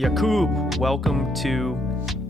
Jakub, welcome to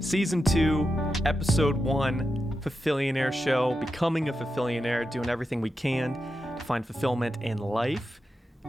season two, episode one, Fulfillionaire Show. Becoming a Fulfillionaire, doing everything we can to find fulfillment in life,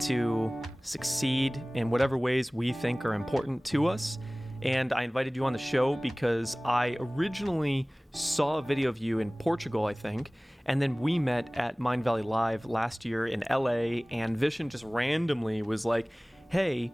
to succeed in whatever ways we think are important to us. And I invited you on the show because I originally saw a video of you in Portugal, I think, and then we met at Mindvalley Live last year in LA, and Vishen just randomly was like, hey,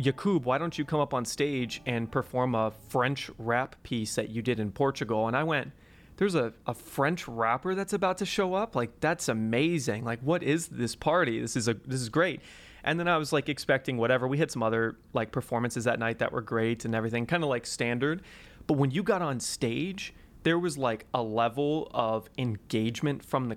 Jakub, why don't you come up on stage and perform a French rap piece that you did in Portugal? And I went, there's a, a French rapper that's about to show up? Like, that's amazing. Like, what is this party? This is a this is great. And then I was like expecting whatever. We had some other like performances that night that were great and everything, kind of like standard. But when you got on stage, there was like a level of engagement from the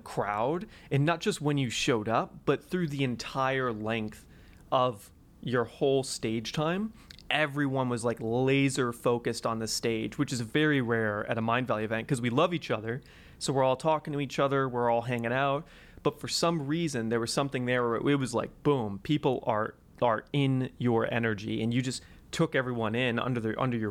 crowd, and not just when you showed up, but through the entire length of your whole stage time. Everyone was like laser focused on the stage, which is very rare at a Mindvalley event because we love each other. So we're all talking to each other, we're all hanging out. But for some reason, there was something there where it was like, boom, people are are in your energy, and you just took everyone in under their under your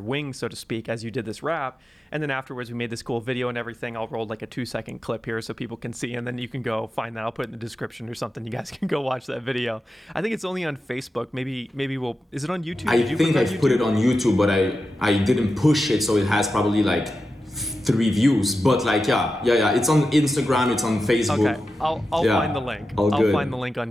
wing, so to speak, as you did this rap. And then afterwards, we made this cool video and everything. I'll roll like a two second clip here so people can see, and then you can go find that. I'll put it in the description or something. You guys can go watch that video. I think it's only on Facebook. Maybe maybe we'll. Is it on YouTube? I think I've put it on YouTube, but I I didn't push it, so it has probably like three views. But like yeah yeah yeah, it's on Instagram, it's on Facebook. Okay, I'll I'll Yeah, find the link. all I'll good. find the link on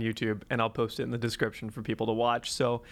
YouTube and I'll post it in the description for people to watch. So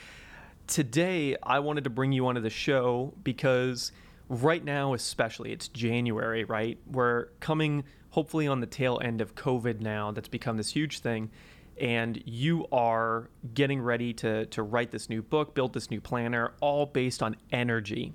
today I wanted to bring you onto the show because right now especially it's January, right? We're coming hopefully on the tail end of COVID now that's become this huge thing and you are getting ready to to write this new book, build this new planner all based on energy.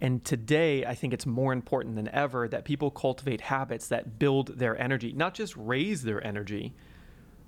And today, I think it's more important than ever that people cultivate habits that build their energy, not just raise their energy,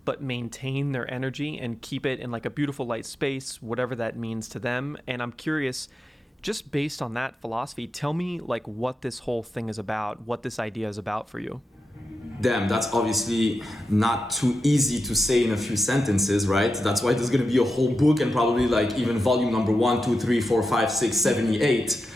but maintain their energy and keep it in like a beautiful light space, whatever that means to them. And I'm curious, just based on that philosophy, tell me like what this whole thing is about, what this idea is about for you. Damn, that's obviously not too easy to say in a few sentences, right? That's why there's gonna be a whole book and probably like even volume number one, two, three, four, five, six, seventy-eight.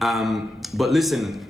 Um, but listen,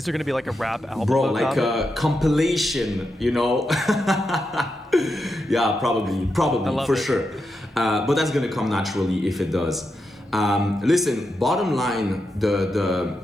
Is there to be like a rap album? bro, like a compilation, you know? yeah, probably, probably, for it. sure. Uh, but that's gonna come naturally if it does. Um, listen, bottom line, the the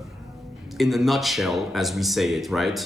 in a nutshell, as we say it, right?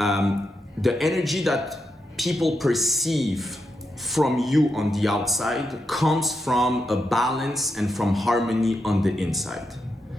Um, the energy that people perceive from you on the outside comes from a balance and from harmony on the inside.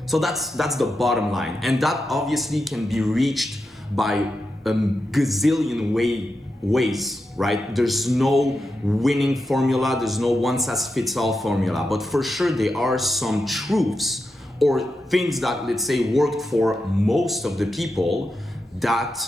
So that's that's the bottom line, and that obviously can be reached by a gazillion way ways, right? There's no winning formula. There's no one size fits all formula, but for sure there are some truths or things that let's say worked for most of the people that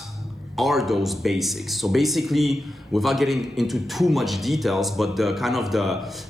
are those basics. So basically, without getting into too much details, but the kind of the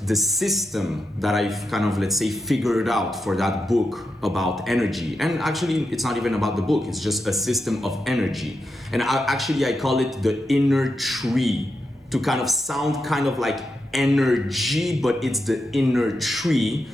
the system that I've kind of let's say figured out for that book about energy. And actually, it's not even about the book. It's just a system of energy. And I, actually, I call it the inner tree to kind of sound kind of like energy, but it's the inner tree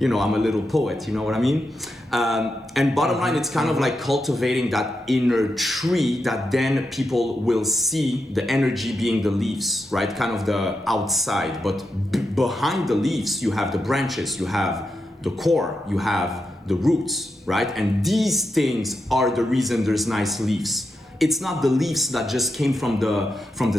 you know, I'm a little poet, you know what I mean? Um, and bottom line, it's kind of like cultivating that inner tree that then people will see the energy being the leaves, right? Kind of the outside. But b- behind the leaves, you have the branches, you have the core, you have the roots, right? And these things are the reason there's nice leaves it's not the leaves that just came from the from the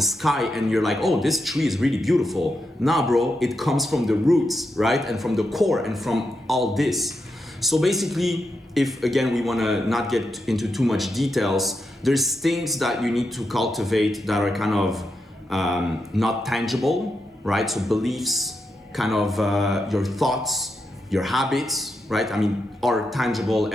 sky and you're like oh this tree is really beautiful. Nah bro it comes from the roots right? And from the core and from all this. So basically if again we want to not get into too much details there's things that you need to cultivate that are kind of um, not tangible right? So beliefs kind of uh, your thoughts your habits right? I mean are tangible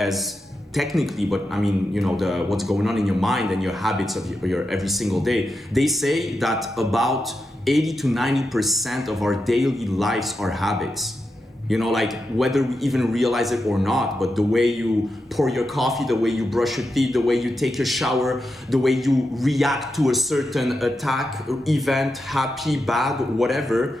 as technically but i mean you know the what's going on in your mind and your habits of your, your every single day they say that about 80 to 90 percent of our daily lives are habits. You know like whether we even realize it or not but the way you pour your coffee the way you brush your teeth the way you take your shower the way you react to a certain attack event happy bad whatever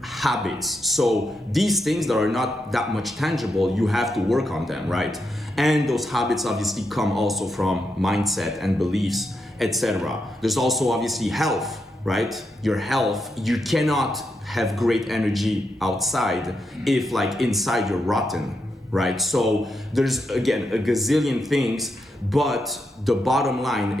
habits. So these things that are not that much tangible you have to work on them right and those habits obviously come also from mindset and beliefs etc there's also obviously health right? Your health you cannot have great energy outside if like inside you're rotten right? So there's again a gazillion things but the bottom line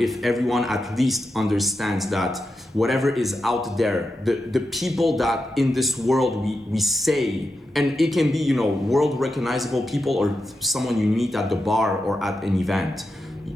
if everyone at least understands that whatever is out there the, the people that in this world we, we say and it can be you know world recognizable people or someone you meet at the bar or at an event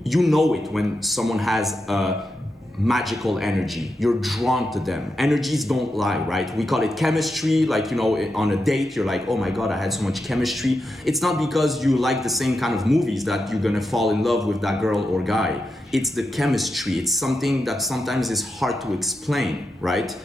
you know it when someone has a magical energy. You're drawn to them. Energies don't lie, right? We call it chemistry. Like, you know, on a date, you're like, oh my God, I had so much chemistry. It's not because you like the same kind of movies that you're gonna fall in love with that girl or guy. It's the chemistry. It's something that sometimes is hard to explain, right?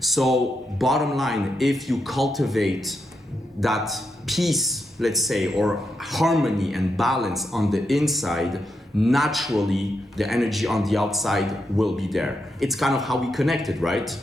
So, bottom line, if you cultivate that peace, let's say, or harmony and balance on the inside, naturally the energy on the outside will be there. It's kind of how we connected, right?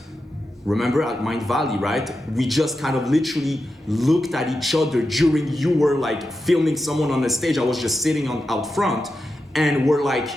Remember at Mindvalley, right? We just kind of literally looked at each other during you were like filming someone on the stage. I was just sitting on out front and we're like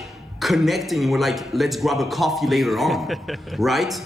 connecting. We're like, let's grab a coffee later on, right?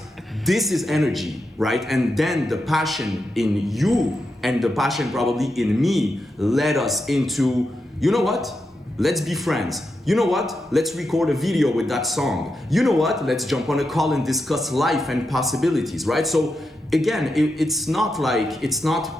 This is energy, right? And then the passion in you and the passion probably in me led us into, you know what? Let's be friends you know what? Let's record a video with that song. You know what? Let's jump on a call and discuss life and possibilities, right? So again, it, it's not like it's not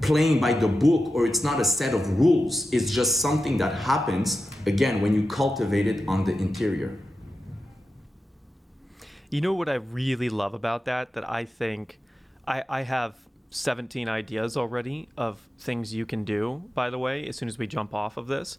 playing by the book or it's not a set of rules. It's just something that happens again when you cultivate it on the interior. You know what I really love about that? That I think I, I have 17 ideas already of things you can do, by the way, as soon as we jump off of this.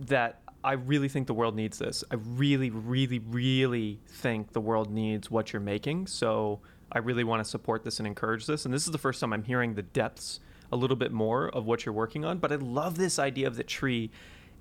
That I really think the world needs this. I really, really, really think the world needs what you're making. So I really want to support this and encourage this. And this is the first time I'm hearing the depths a little bit more of what you're working on. But I love this idea of the tree.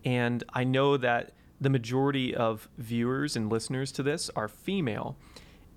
And I know that the majority of viewers and listeners to this are female.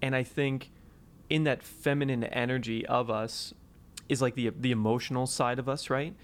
And I think in that feminine energy of us is like the the emotional side of us, right?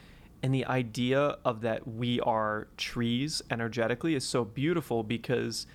and the idea of that we are trees energetically is so beautiful because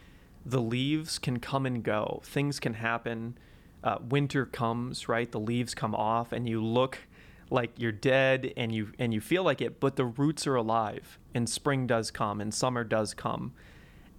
the leaves can come and go things can happen uh, winter comes right the leaves come off and you look like you're dead and you and you feel like it but the roots are alive and spring does come and summer does come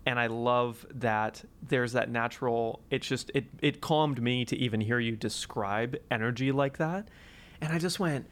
and i love that there's that natural it's just it it calmed me to even hear you describe energy like that and i just went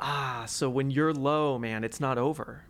ah, so when you're low, man, it's not over.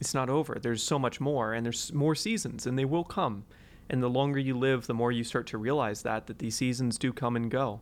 It's not over. There's so much more, and there's more seasons, and they will come. And the longer you live, the more you start to realize that that these seasons do come and go.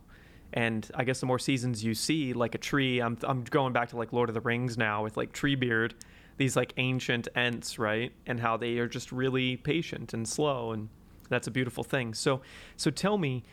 And I guess the more seasons you see, like a tree, I'm I'm going back to like Lord of the Rings now with like Treebeard, these like ancient Ents, right? And how they are just really patient and slow, and that's a beautiful thing. So so tell me,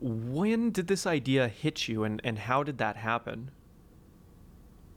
when did this idea hit you, and and how did that happen?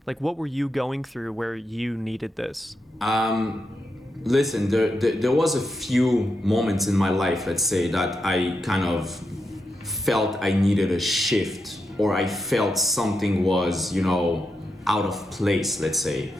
Like, what were you going through where you needed this? Um, listen, there, there, there was a few moments in my life, let's say, that I kind of felt I needed a shift or I felt something was, you know, out of place, let's say.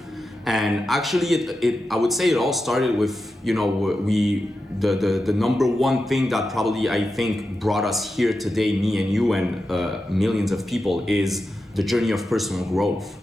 And actually, it, it I would say it all started with, you know, we the, the, the number one thing that probably I think brought us here today, me and you and uh, millions of people, is the journey of personal growth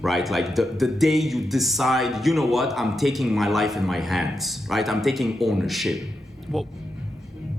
right? Like the, the day you decide, you know what, I'm taking my life in my hands, right? I'm taking ownership.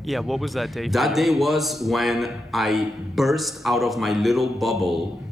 Yeah, what was that day? That day was when I burst out of my little bubble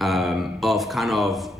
um, of kind of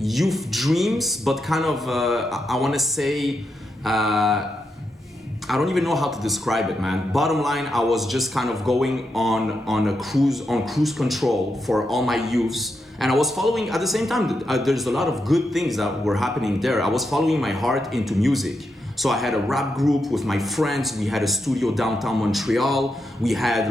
youth dreams, but kind of, uh, I, want to say, uh, I don't even know how to describe it, man. Bottom line, I was just kind of going on on a cruise on cruise control for all my youths and I was following at the same time. Uh, there's a lot of good things that were happening there. I was following my heart into music. So I had a rap group with my friends. We had a studio downtown Montreal. We had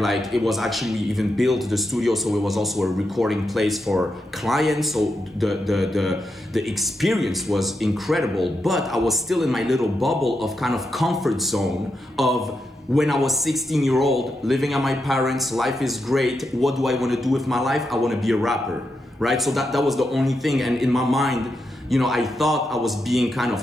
like it was actually we even built the studio, so it was also a recording place for clients. So the the the the experience was incredible. But I was still in my little bubble of kind of comfort zone of when I was 16 year old, living at my parents, life is great. What do I want to do with my life? I want to be a rapper, right? So that that was the only thing. And in my mind you know, I thought I was being kind of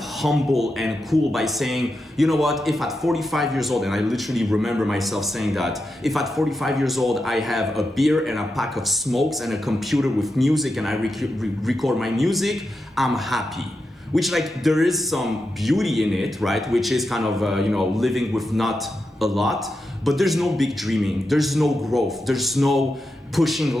humble and cool by saying, you know what, if at 45 years old, and I literally remember myself saying that, if at 45 years old I have a beer and a pack of smokes and a computer with music and I rec- re- record my music, I'm happy. Which, like, there is some beauty in it, right? Which is kind of, uh, you know, living with not a lot, but there's no big dreaming, there's no growth, there's no pushing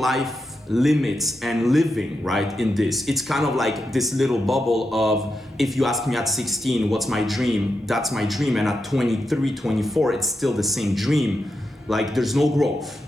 life limits and living right in this. It's kind of like this little bubble of if you ask me at 16 what's my dream? That's my dream. And at 23 24 it's still the same dream. Like there's no growth.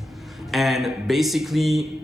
And basically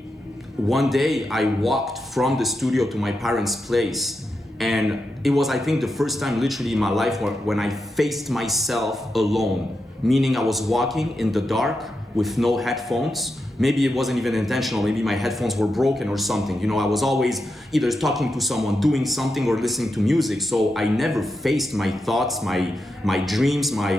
one day i walked from the studio to my parents place. And it was i think the first time literally in my life when i faced myself alone. Meaning i was walking in the dark with no headphones. Maybe it wasn't even intentional. Maybe my headphones were broken or something. You know i was always either talking to someone doing something or listening to music. So i never faced my thoughts my my dreams my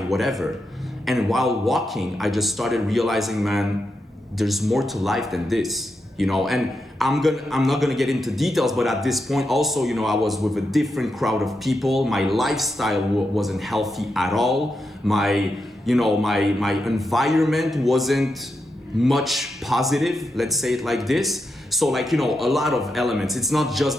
whatever. And while walking i just started realizing man there's more to life than this you know? And i'm gonna i'm not gonna get into details but at this point also you know i was with a different crowd of people. My lifestyle w- wasn't healthy at all. My you know my my environment wasn't much positive, let's say it like this. So, like, you know, a lot of elements. It's not just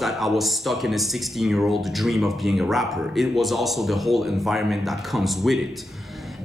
that I was stuck in a 16 year old dream of being a rapper, it was also the whole environment that comes with it.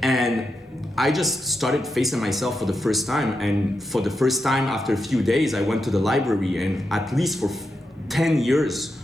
And I just started facing myself for the first time. And for the first time, after a few days, I went to the library, and at least for 10 years,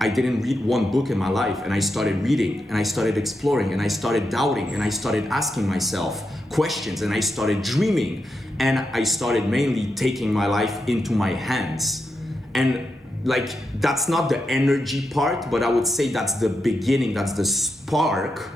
I didn't read one book in my life. And I started reading, and I started exploring, and I started doubting, and I started asking myself questions, and I started dreaming and I started mainly taking my life into my hands. And like that's not the energy part, but I would say that's the beginning, that's the spark.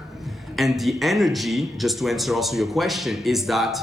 And the energy, just to answer also your question, is that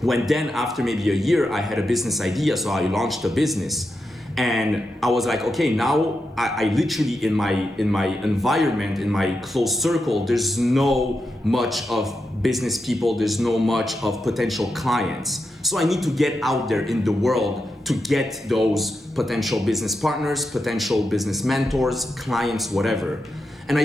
when then after maybe a year I had a business idea, so I launched a business. And I was like, okay, now I, I literally in my in my environment, in my close circle, there's no much of business people, there's no much of potential clients. So I need to get out there in the world to get those potential business partners, potential business mentors, clients, whatever. And I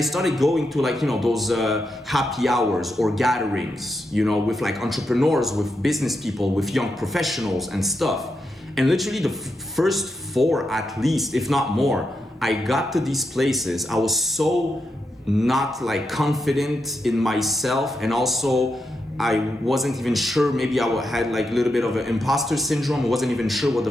started going to like, you know, those uh, happy hours or gatherings, you know, with like entrepreneurs, with business people, with young professionals and stuff. And literally the f- first four, at least, if not more, I got to these places. I was so not like confident in myself and also I wasn't even sure maybe I had like a little bit of an imposter syndrome. I wasn't even sure what the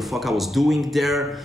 fuck I was doing there.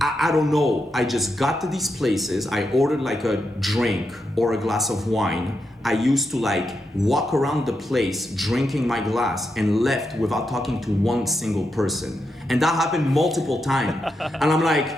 I, I don't know. I just got to these places. I ordered like a drink or a glass of wine I used to like walk around the place drinking my glass and left without talking to one single person and that happened multiple times and I'm like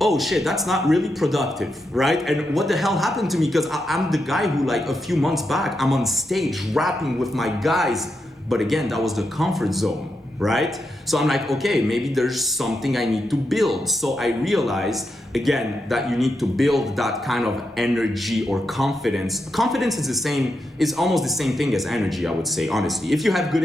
oh shit, that's not really productive, right? And what the hell happened to me? Because I'm the guy who, like, a few months back, I'm on stage rapping with my guys. But again, that was the comfort zone, right? So I'm like, okay, maybe there's something I need to build. So I realized, again, that you need to build that kind of energy or confidence. Confidence is the same, is almost the same thing as energy, I would say, honestly. If you have good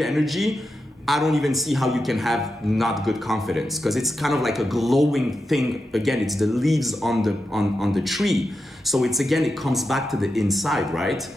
energy, I don't even see how you can have not good confidence because it's kind of like a glowing thing. Again, it's the leaves on the on, on the tree. So it's again, it comes back to the inside, right?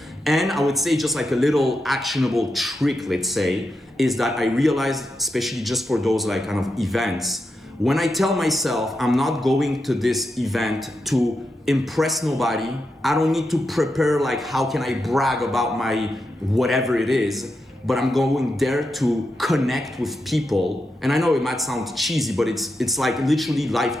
And I would say just like a little actionable trick, let's say, is that I realized, especially just for those like kind of events, when I tell myself I'm not going to this event to impress nobody, I don't need to prepare like how can I brag about my whatever it is but I'm going there to connect with people. And I know it might sound cheesy, but it's it's like literally life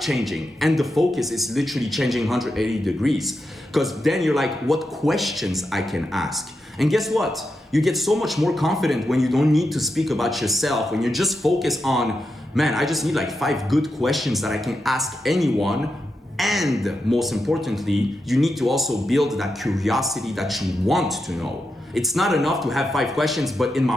changing. And the focus is literally changing 180 degrees. Because then you're like, what questions I can ask? And guess what? You get so much more confident when you don't need to speak about yourself, when you just focus on, man, I just need like five good questions that I can ask anyone And most importantly, you need to also build that curiosity that you want to know. It's not enough to have five questions, but in my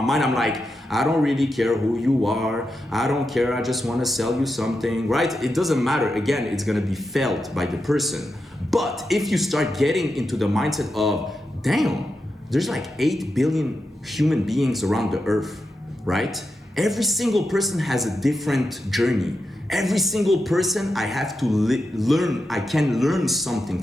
mind, I'm like, I don't really care who you are. I don't care. I just want to sell you something, right? It doesn't matter. Again, it's going to be felt by the person. But if you start getting into the mindset of, damn, there's like 8 billion human beings around the earth, right? Every single person has a different journey. Every single person I have to learn, I can learn something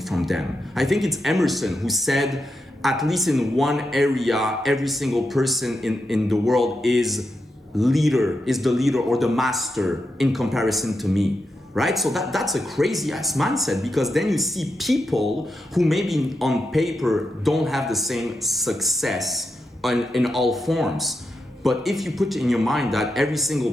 from them. I think it's Emerson who said, at least in one area, every single person in, in the world is leader, is the leader or the master in comparison to me. Right? So that, that's a crazy ass mindset because then you see people who maybe on paper don't have the same success in, in all forms. But if you put in your mind that every single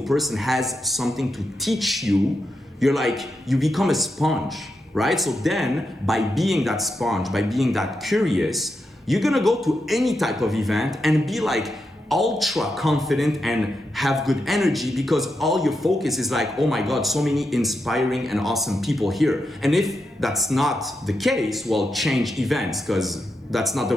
person has something to teach you, you're like, you become a sponge, right? So then, by being that sponge, by being that curious, you're gonna go to any type of event and be like ultra confident and have good energy because all your focus is like, oh my god, so many inspiring and awesome people here. And if that's not the case, well, change events because that's not the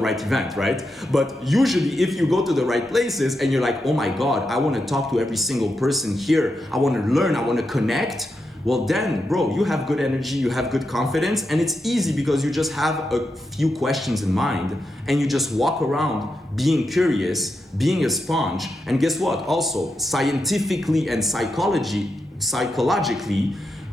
right event, right? But usually, if you go to the right places and you're like, oh my god, I want to talk to every single person here, I want to learn, I want to connect well then bro you have good energy you have good confidence and it's easy because you just have a few questions in mind and you just walk around being curious being a sponge and guess what? Also scientifically and psychology psychologically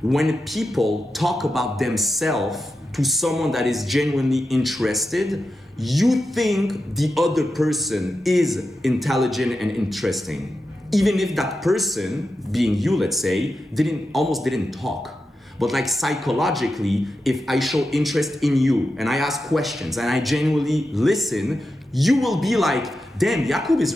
when people talk about themselves to someone that is genuinely interested you think the other person is intelligent and interesting. Even if that person being you let's say didn't almost didn't talk. But like psychologically if i show interest in you and i ask questions and i genuinely listen you will be like damn jakub is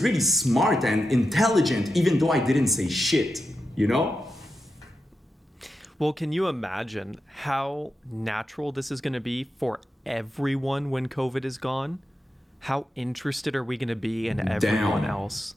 really smart and intelligent even though i didn't say shit you know well can you imagine how natural this is going to be for everyone when covid is gone how interested are we going to be in everyone Damn. else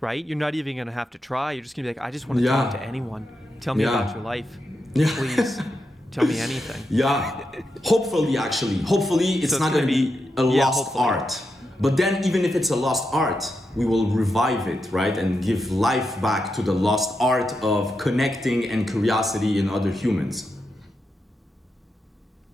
right? You're not even gonna have to try. You're just gonna be like, I just want to yeah. talk to anyone. Tell me yeah. about your life, yeah. please. Tell me anything. Yeah. Hopefully, actually, hopefully it's, so it's not gonna, be, be a lost art. But then, even if it's a lost art, we will revive it, right, and give life back to the lost art of connecting and curiosity in other humans.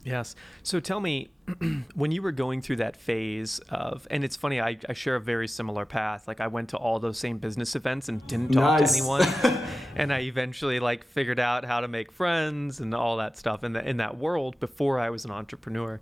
Yes. So tell me, when you were going through that phase of, and it's funny, I, I, share a very similar path. Like I went to all those same business events and didn't talk nice. to anyone, and I eventually like figured out how to make friends and all that stuff in the in that world before I was an entrepreneur.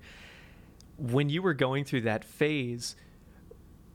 When you were going through that phase,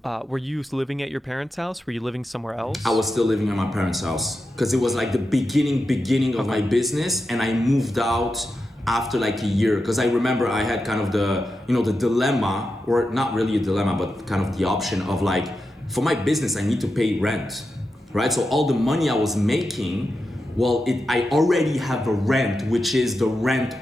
uh, were you living at your parents' house? Were you living somewhere else? I was still living at my parents' house because it was like the beginning, beginning of okay. my business, and I moved out after like a year because i remember i had kind of the you know the dilemma or not really a dilemma but kind of the option of like for my business i need to pay rent right so all the money i was making well it, i already have a rent which is the rent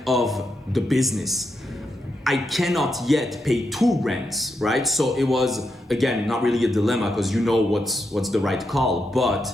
of the business i cannot yet pay two rents right so it was again not really a dilemma because you know what's what's the right call but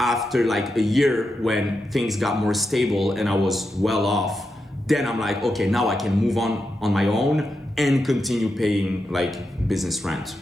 after like a year when things got more stable and i was well off then I'm like, okay, now I can move on on my own and continue paying like business rent.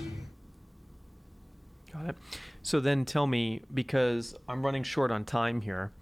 Got it. So then tell me, because I'm running short on time here,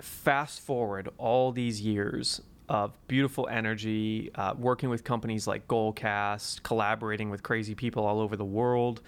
fast forward all these years of beautiful energy, uh, working with companies like Goalcast, collaborating with crazy people all over the world,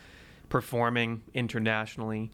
performing internationally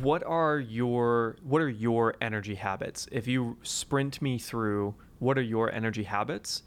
what are your what are your energy habits? If you sprint me through what are your energy habits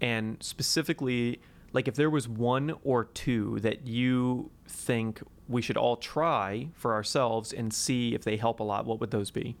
and specifically like if there was one or two that you think we should all try for ourselves and see if they help a lot, what would those be?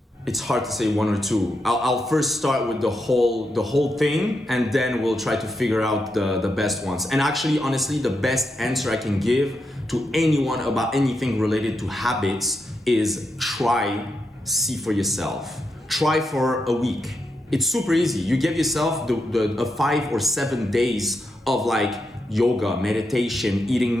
It's hard to say one or two. I'll, I'll first start with the whole the whole thing, and then we'll try to figure out the the best ones. And actually, honestly, the best answer I can give to anyone about anything related to habits is try, see for yourself. Try for a week. It's super easy. You give yourself the, the five or seven days of like yoga, meditation, eating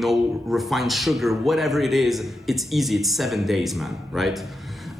no refined sugar, whatever it is. It's easy. It's seven days, man. Right?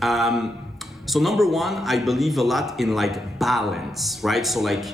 Um, So number one, I believe a lot in like balance, right? So like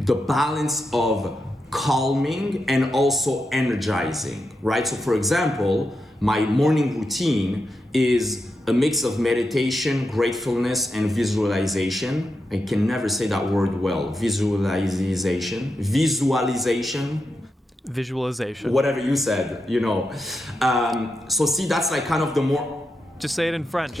the balance of calming and also energizing, right? So for example, my morning routine is a mix of meditation, gratefulness, and visualization. I can never say that word well. Visualization, visualization, Visualization. whatever you said, you know. Um, so see, that's like kind of the more Just say it in French.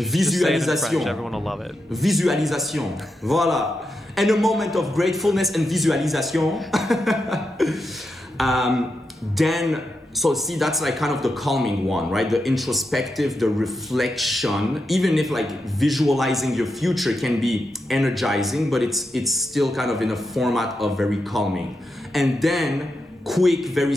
It in French. Visualisation. Everyone will love it. visualisation. Voilà. And a moment of gratefulness and visualization. um, then, so see, that's like kind of the calming one, right? The introspective, the reflection. Even if like visualizing your future can be energizing, but it's it's still kind of in a format of very calming. And then quick, very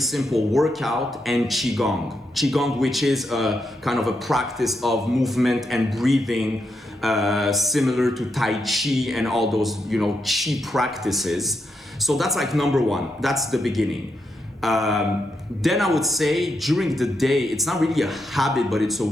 simple workout and qigong. Qigong, which is a kind of a practice of movement and breathing, uh, similar to Tai Chi and all those, you know, Qi practices. So that's like number one. That's the beginning. Um, then I would say during the day, it's not really a habit, but it's a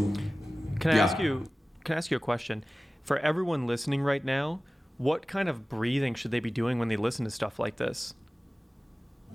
Can I Yeah. ask you? Can I ask you a question? For everyone listening right now, what kind of breathing should they be doing when they listen to stuff like this?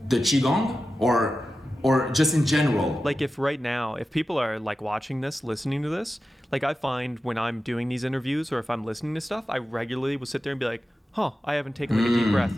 The qigong or or just in general. Like if right now, if people are like watching this, listening to this, like I find when I'm doing these interviews or if I'm listening to stuff, I regularly will sit there and be like, "Huh, I haven't taken like a Mm. deep breath,"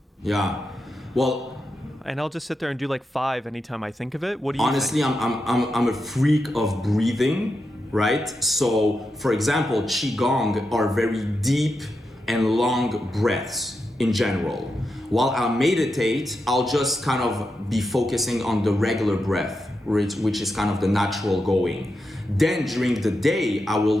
Yeah. Well, and I'll just sit there and do like five anytime I think of it. What do you honestly think? I'm, I'm, I'm, I'm a freak of breathing right so for example qigong are very deep and long breaths in general while i meditate i'll just kind of be focusing on the regular breath which, which is kind of the natural going then during the day i will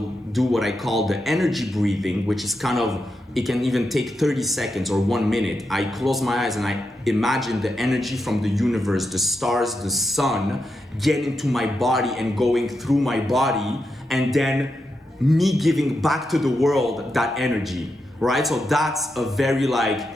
do what i call the energy breathing which is kind of it can even take 30 seconds or one minute. I close my eyes and I imagine the energy from the universe, the stars, the sun, getting to my body and going through my body, and then me giving back to the world that energy, right? So that's a very like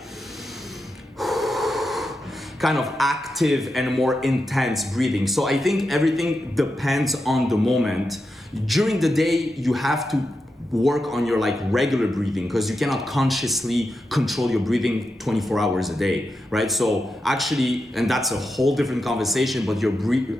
kind of active and more intense breathing. So I think everything depends on the moment. During the day, you have to work on your like regular breathing because you cannot consciously control your breathing 24 hours a day right so actually and that's a whole different conversation but your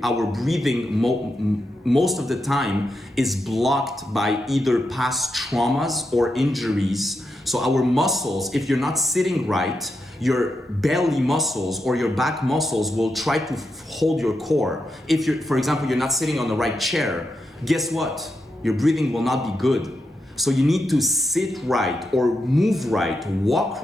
our breathing mo- most of the time is blocked by either past traumas or injuries so our muscles if you're not sitting right your belly muscles or your back muscles will try to hold your core. If you're for example you're not sitting on the right chair guess what? Your breathing will not be good. So you need to sit right or move right, walk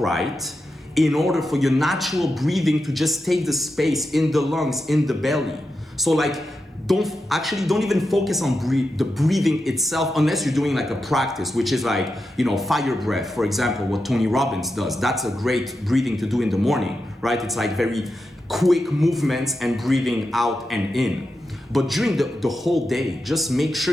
right in order for your natural breathing to just take the space in the lungs, in the belly. So like don't actually don't even focus on breathe, the breathing itself unless you're doing like a practice which is like you know fire breath for example what tony robbins does that's a great breathing to do in the morning right it's like very quick movements and breathing out and in but during the, the whole day, just make sure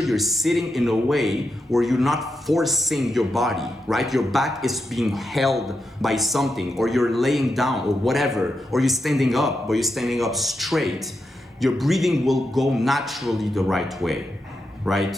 you're sitting in a way where you're not forcing your body, right? Your back is being held by something, or you're laying down, or whatever, or you're standing up, but you're standing up straight. Your breathing will go naturally the right way, right?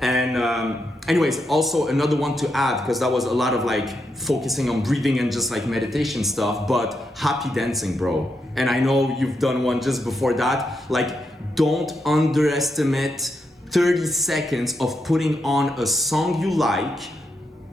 And, um, anyways, also another one to add, because that was a lot of like focusing on breathing and just like meditation stuff, but happy dancing, bro. And I know you've done one just before that. Like, don't underestimate 30 seconds of putting on a song you like,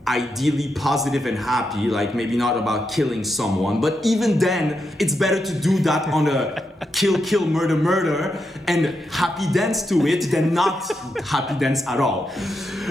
ideally positive and happy, like maybe not about killing someone, but even then, it's better to do that on a kill, kill, murder, murder, and happy dance to it than not happy dance at all,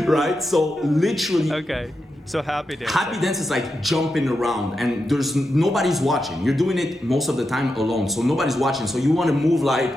right? So, literally, Okay, so happy dancing. Happy dance is like jumping around and there's nobody's watching. You're doing it most of the time alone, so nobody's watching. So you want to move like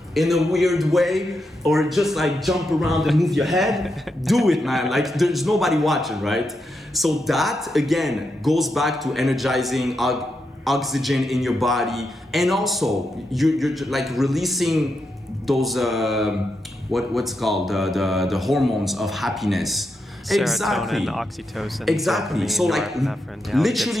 in a weird way or just like jump around and move your head. Do it, man. Like there's nobody watching, right? So that again goes back to energizing ox- oxygen in your body and also you're, you're like releasing those um what what's called the, the the hormones of happiness. Serotonin, oxytocin, Exactly. So like yeah, all the good literally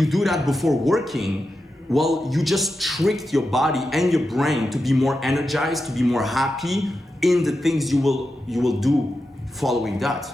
you do that before working. Well, you just tricked your body and your brain to be more energized, to be more happy in the things you will you will do following that.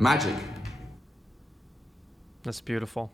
magic. That's beautiful.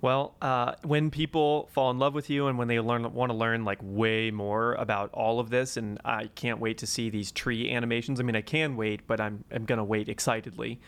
Well, uh, when people fall in love with you and when they learn want to learn like way more about all of this, and I can't wait to see these tree animations. I mean, I can wait, but I'm I'm gonna wait excitedly.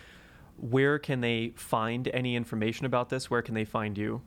Where can they find any information about this? Where can they find you?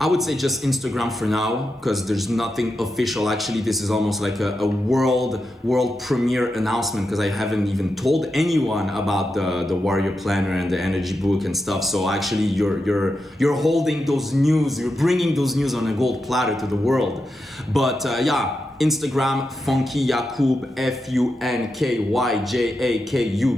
I would say just Instagram for now because there's nothing official. Actually, this is almost like a, a world world premiere announcement because I haven't even told anyone about the the Warrior Planner and the Energy Book and stuff. So actually, you're you're you're holding those news, you're bringing those news on a gold platter to the world. But uh, yeah, Instagram Funky Jakub F U N K Y J A K U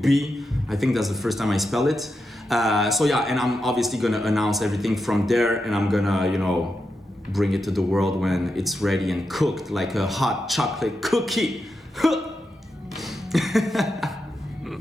B. I think that's the first time I spell it. Uh, so yeah, and I'm obviously gonna announce everything from there, and I'm gonna you know bring it to the world when it's ready and cooked like a hot chocolate cookie.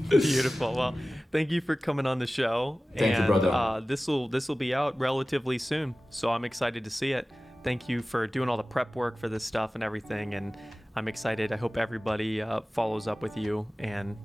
Beautiful. Well, thank you for coming on the show. Thank and, you, brother. Uh, this will this will be out relatively soon, so I'm excited to see it. Thank you for doing all the prep work for this stuff and everything, and I'm excited. I hope everybody uh, follows up with you and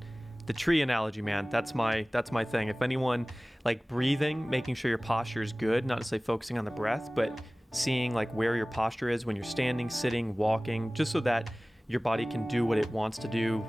the tree analogy, man. That's my that's my thing. If anyone like breathing, making sure your posture is good, not necessarily focusing on the breath, but seeing like where your posture is when you're standing, sitting, walking, just so that your body can do what it wants to do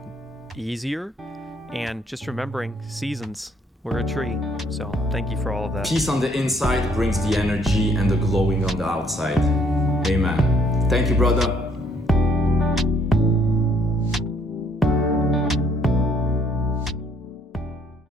easier. And just remembering seasons. We're a tree. So thank you for all of that. Peace on the inside brings the energy and the glowing on the outside. Amen. Thank you, brother.